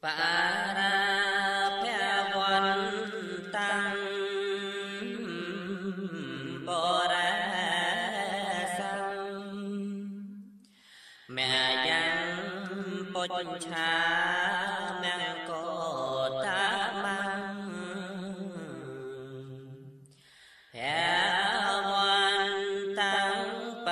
晚安。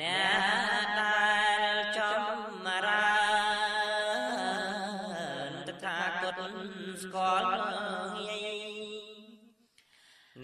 អ្នកដែលចំរានតថាគតស្គាល់ងាយ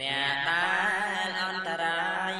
អ្នកដែលអន្តរាយ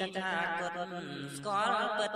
តថាគតស្គាល់ពិត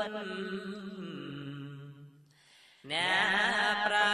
អ្នកប្រា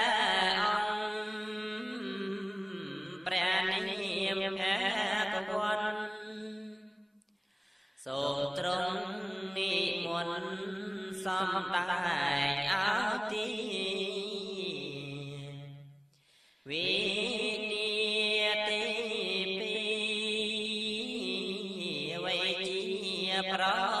अपराध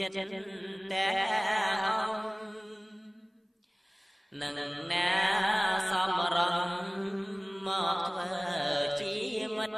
ចិត្តតែអង្គនឹងណាសមរម្យមកធ្វើជីវិត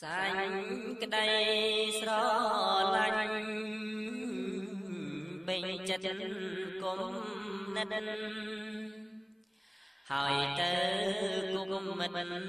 សាញ់ក្តីស្រឡាញ់ពេញចិត្តគុំនិតហើយទៅគុំមិន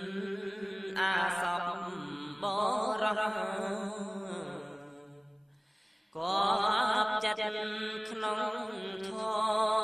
អាសពបរោះ កប់ចិត្តក្នុងធម៌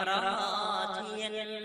ប្រធាន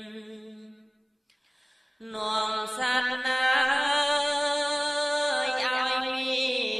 នាំសាសនាឲ្យមាន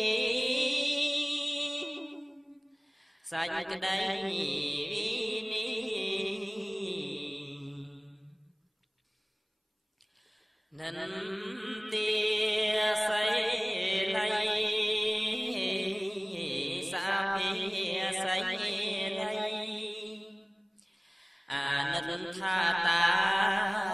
សេចក្តី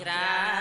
ច្រើន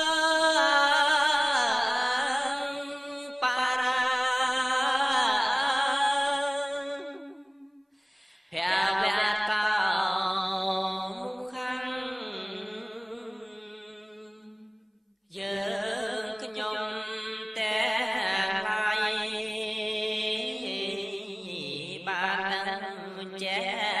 បាន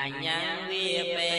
អញ្ញងវាពេ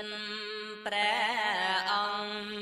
បិទ្ធព្រះអង្គ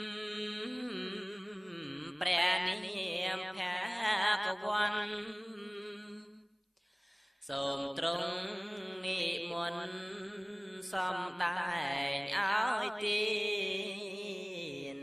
ព្រះនាមភគវន្តសូមទ្រង់និមន្តសំដែងឲ្យទាន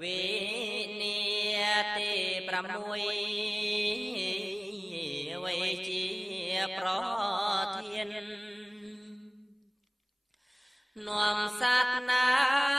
វិនីទី6 នាំសត្វ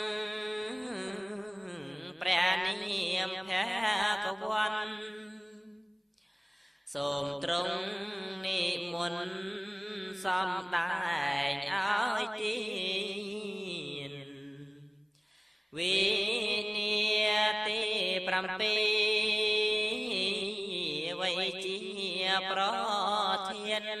hiền.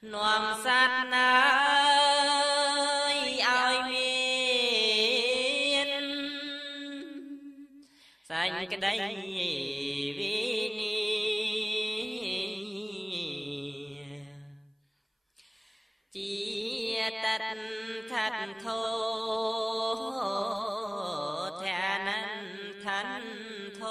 Loàm sát na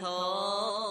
ថា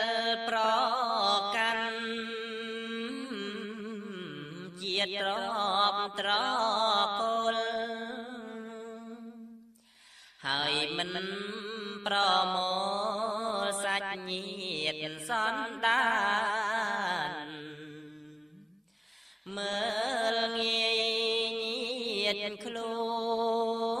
ខ្លួ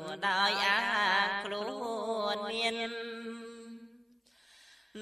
នដោយអាខ្លួនមាន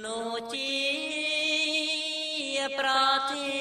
នោះជាប្រធា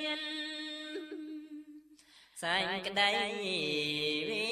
នសែងក្តីវិ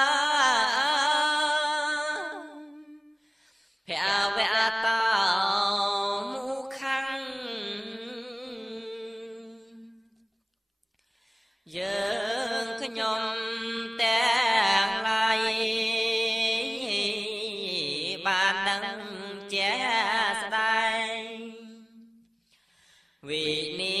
វិនី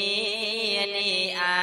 នេះឯ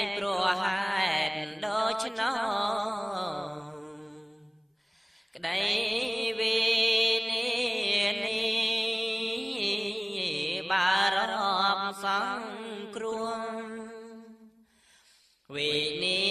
ងព្រោះហេតុដូច្នោះក្តីវិនីនេះបារម្ភសង្គ្រោះវិនី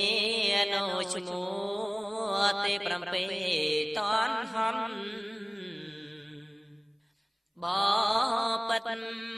នោឈ្មោះទេ7តនហំបបិទ្ធ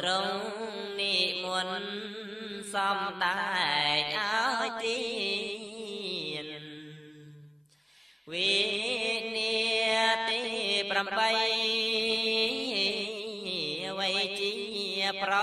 សូមត្រង់និមន្តសំដែងឲ្យទៀនវិនិតិ8វៃជាប្រ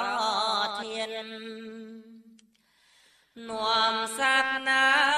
ធាននាំសាសនាឲ្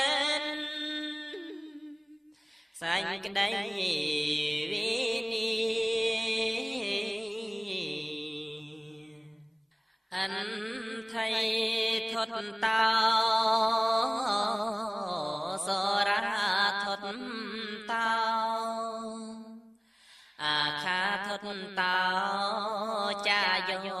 យោ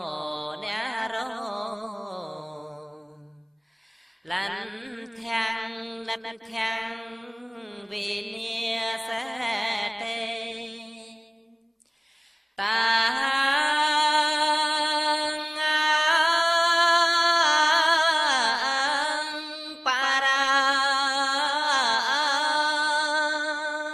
អ្នករោលន្ធាំងលន្ធាំងវិនិសេ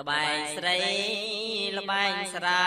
លបែងស្រីលបែងស្រា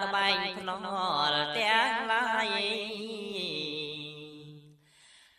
លបែងភ្នល់ទាំងឡាយ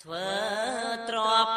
ធ្វើទ្រប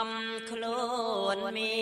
ខ្លួនមា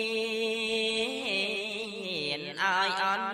នឲ្យអន្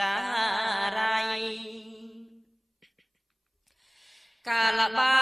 តរាយកាលបា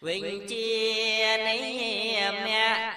vinh chi nấy mẹ.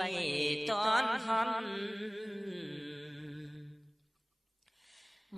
បីតនហន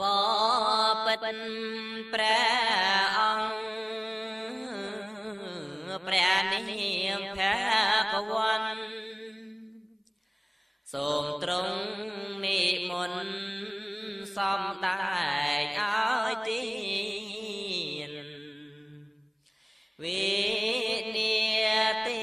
បបិទ្ធព្រះអង្គព្រះនាមថាកវ័នសូមត្រង់និមន្តសំដែងឲ្យទីវិនិយាទី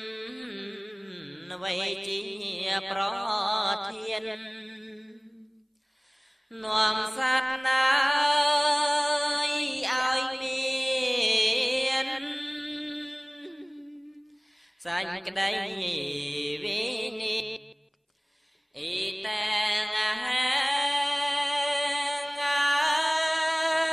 9 អ្វីជាប្រធាននាំសាសនាឲ្យមានសេចក្តីវិ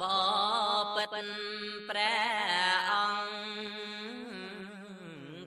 បបិទ្ធព្រះអង្គ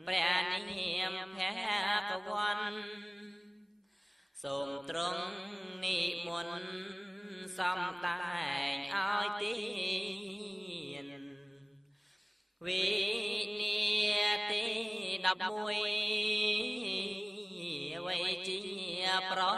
ព្រះនាមភគវន្តសូមទ្រង់និមន្តសំតែងឲ្យទីនវិនិតិ11វេជាប្រោ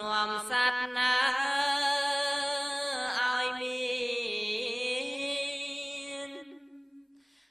នាំសត្វណាឲ្យមាន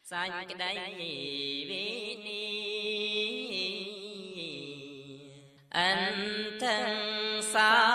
សាញ់ក្តីវិនីអន្តសា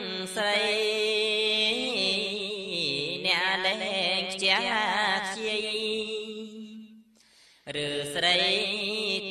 ស្រី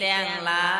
ទាំងឡា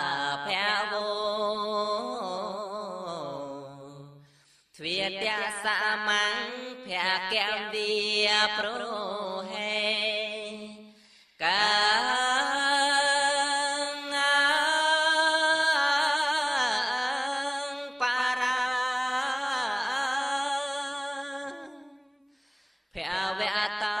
11ត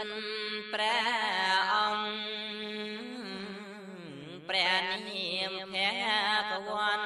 បិទ្ធព្រះអង្គព្រះនាមភគវ័ន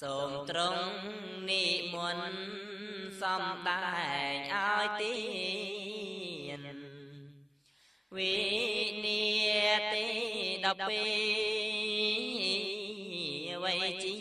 សូមត្រង់និមន្តសំដែងឲ្យទៀនវិនិតិដល់ពេលវៃជា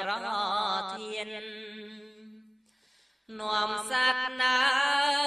ប្រធាននាំសត្វណា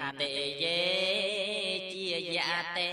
ន្តិយេយតេ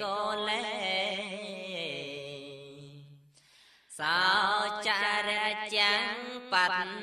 កោលេសោចារចាំងបដ្ឋា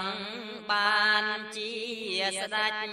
ង់បានជាស្ដេច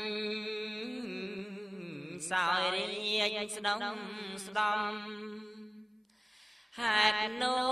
សោយរាជស្ដុំស្ដំហេតុនោះ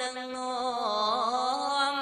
នឹងនាំ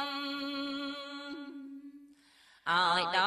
ឲ្យដ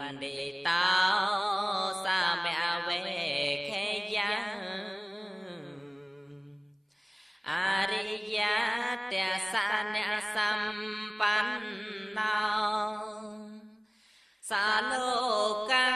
បណ្ឌិតោសាមវេខេយារិយាទសអ្នកសម្បណ្ណោសាលោកੰ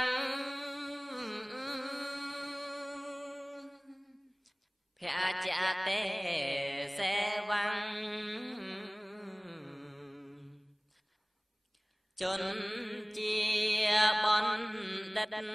ឌិត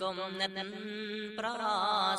គុំនិតប្រ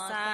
សា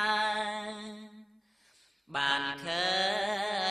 បានឃើ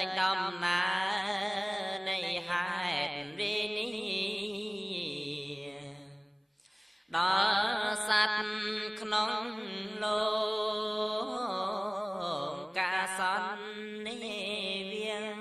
ញដំណើរនៃហេតុរីនេះដល់សត្វក្នុងលោកកាសន្និវាង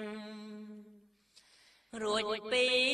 រួចពី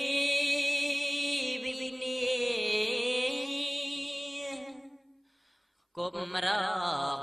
រ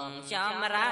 ងចំរា